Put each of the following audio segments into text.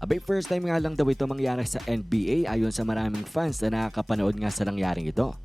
Abay, first time nga lang daw ito mangyari sa NBA ayon sa maraming fans na nakakapanood nga sa nangyaring ito.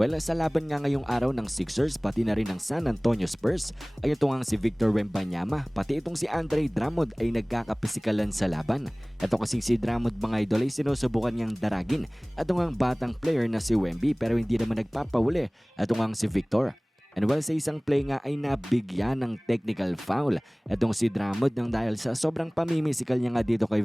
Well, sa laban nga ngayong araw ng Sixers pati na rin ng San Antonio Spurs ay ito nga si Victor Wembanyama pati itong si Andre Drummond ay nagkakapisikalan sa laban. Ito kasi si Drummond mga idol ay sinusubukan niyang daragin ito nga ang batang player na si Wemby pero hindi naman nagpapahuli ito nga si Victor. And while sa isang play nga ay nabigyan ng technical foul itong si Drummond nang dahil sa sobrang pamimisikal niya nga dito kay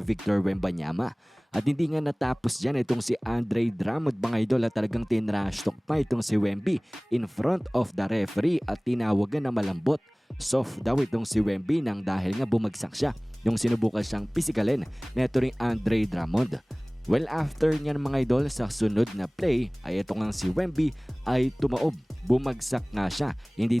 Victor Wembanyama. At hindi nga natapos dyan itong si Andre Drummond mga idol at talagang tinrash talk pa itong si Wemby in front of the referee at tinawagan na malambot. Soft daw itong si Wemby nang dahil nga bumagsak siya nung sinubukan siyang pisikalin na ito rin Andre Drummond. Well, after niyan mga idol, sa sunod na play ay ito nga si Wemby ay tumaob. Bumagsak nga siya. Hindi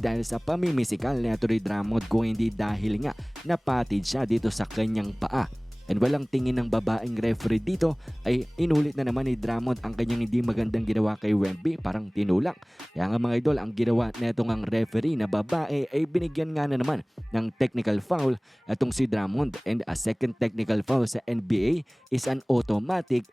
dahil sa pamimisikal na ito rin Drummond kung hindi dahil nga napatid siya dito sa kanyang paa. And walang tingin ng babaeng referee dito ay inulit na naman ni Drummond ang kanyang hindi magandang ginawa kay Wemby, parang tinulak. Kaya nga mga idol, ang ginawa neto ngang referee na babae ay binigyan nga na naman ng technical foul atong si Drummond and a second technical foul sa NBA is an automatic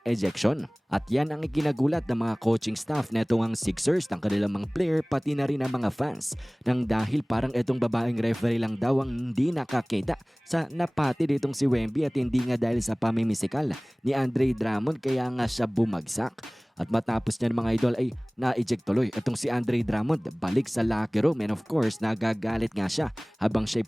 ejection. At yan ang ikinagulat ng mga coaching staff neto ngang Sixers ng kanilang mga player pati na rin ang mga fans nang dahil parang itong babaeng referee lang daw ang hindi nakakita sa napati ditong si Wemby at hindi nga dahil sa pamimisikal ni Andre Drummond kaya nga siya bumagsak. At matapos niyan mga idol ay na-eject tuloy itong si Andre Drummond balik sa locker room and of course nagagalit nga siya habang siya'y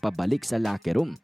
pabalik sa locker room.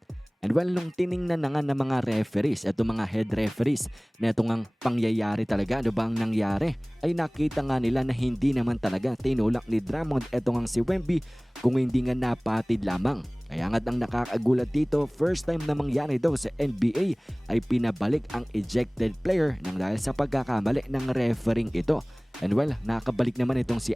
And well, nung tiningnan na nga ng mga referees, eto mga head referees, na itong ang pangyayari talaga, ano ba ang nangyari, ay nakita nga nila na hindi naman talaga tinulak ni Drummond etong ang si Wemby kung hindi nga napatid lamang. Kaya nga't ang nakakagulat dito, first time na mangyari daw sa NBA ay pinabalik ang ejected player nang dahil sa pagkakamali ng refereeing ito. And well, nakabalik naman itong si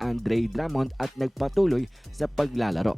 Andre Drummond at nagpatuloy sa paglalaro.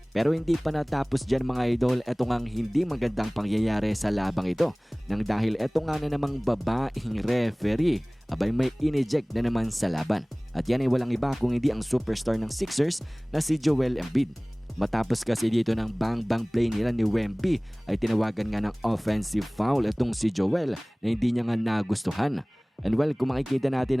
Pero hindi pa natapos dyan mga idol, eto ngang hindi magandang pangyayari sa labang ito. Nang dahil eto nga na namang babaeng referee, abay may ineject na naman sa laban. At yan ay walang iba kung hindi ang superstar ng Sixers na si Joel Embiid. Matapos kasi dito ng bang-bang play nila ni Wemby ay tinawagan nga ng offensive foul itong si Joel na hindi niya nga nagustuhan. And well, kung makikita natin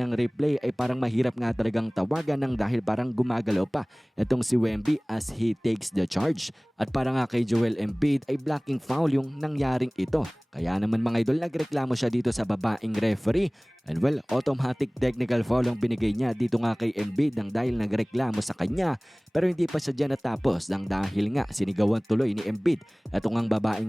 ang replay ay parang mahirap nga talagang tawagan ng dahil parang gumagalaw pa itong si Wemby as he takes the charge. At para nga kay Joel Embiid ay blocking foul yung nangyaring ito. Kaya naman mga idol nagreklamo siya dito sa babaeng referee. And well, automatic technical foul ang binigay niya dito nga kay Embiid nang dahil nagreklamo sa kanya. Pero hindi pa siya dyan natapos nang dahil nga sinigawan tuloy ni Embiid. Itong ang babaeng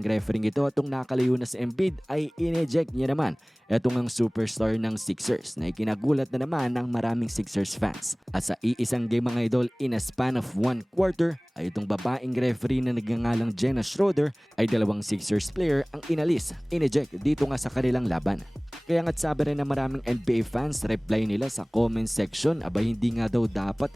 referee ito atong nakalayo na si Embiid ay ineject niya naman. Itong ang superstar ng Sixers na ikinagulat na naman ng maraming Sixers fans. At sa iisang game mga idol in a span of one quarter ay itong babaeng referee na nagngangalang Jenna Schroeder ay dalawang Sixers player ang inalis, ineject dito nga sa kanilang laban. Kaya nga't sabi rin ng maraming NBA fans, reply nila sa comment section, abay hindi nga daw dapat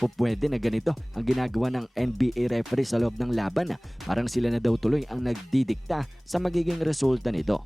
o pwede na ganito ang ginagawa ng NBA referee sa loob ng laban. Parang sila na daw tuloy ang nagdidikta sa magiging resulta nito.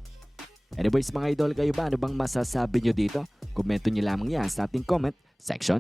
Anyways mga idol, kayo ba ano bang masasabi nyo dito? Komento nyo lamang yan sa ating comment section.